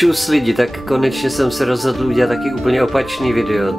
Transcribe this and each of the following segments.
Čus lidi, tak konečně jsem se rozhodl udělat taky úplně opačný video.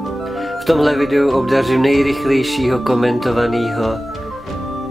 V tomhle videu obdařím nejrychlejšího komentovaného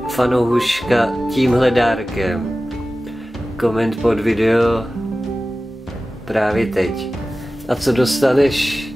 fanouhuška tímhle dárkem. Koment pod video právě teď. A co dostaneš?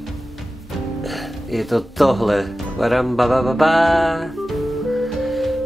Je to tohle. Varam ba ba ba.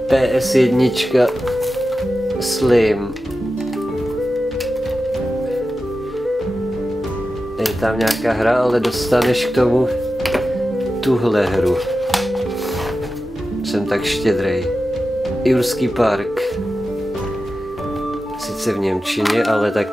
PS1 Slim. Tam nějaká hra, ale dostaneš k tomu tuhle hru. Jsem tak štědrej. Jurský park. Sice v Němčině, ale tak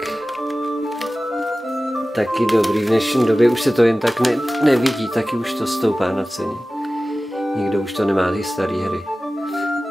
taky dobrý. V dnešní době už se to jen tak ne, nevidí, taky už to stoupá na ceně. Nikdo už to nemá, ty staré hry.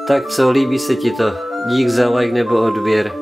Tak co, líbí se ti to? Dík za like nebo odběr.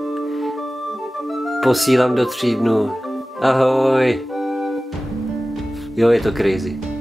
Posílám do tří dnů. Ahoj. Jo, je to crazy.